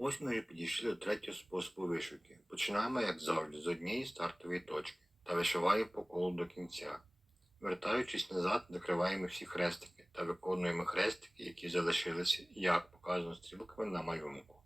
Ось ми і підійшли до третього способу вишивки. Починаємо, як завжди, з однієї стартової точки та вишиваємо по колу до кінця. Вертаючись назад, закриваємо всі хрестики та виконуємо хрестики, які залишилися, як показано стрілками на малюнку.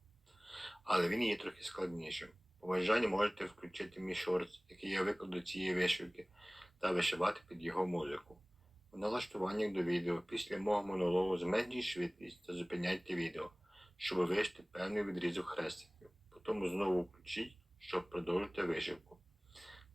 Але він є трохи складнішим. По бажанні можете включити мій шорт, який я викладу цієї вишивки, та вишивати під його музику. У налаштуваннях до відео після мого монологу зменшіть швидкість та зупиняйте відео, щоб вишити певний відрізок хрестиків. Потім знову включіть, щоб продовжити вишивку.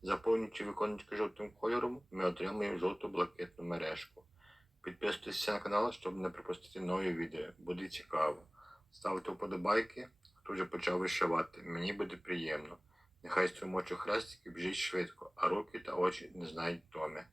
Заповнюючи виконечко жовтим кольором, ми отримаємо жовто-блакитну мережку. Підписуйтесь на канал, щоб не пропустити нові відео. Буде цікаво. Ставте вподобайки, хто вже почав вишивати. Мені буде приємно. Нехай струмочок хрестиків біжить швидко, а руки та очі не знають томи.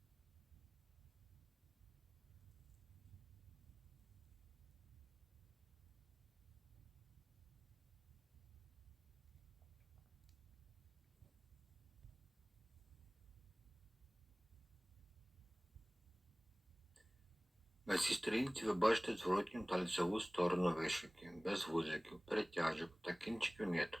На цій сторінці ви бачите зворотню та лицеву сторону вишивки, без вузиків, перетяжок та кінчиків ниток.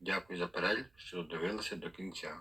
Дякую за перегляд, що додивилися до кінця.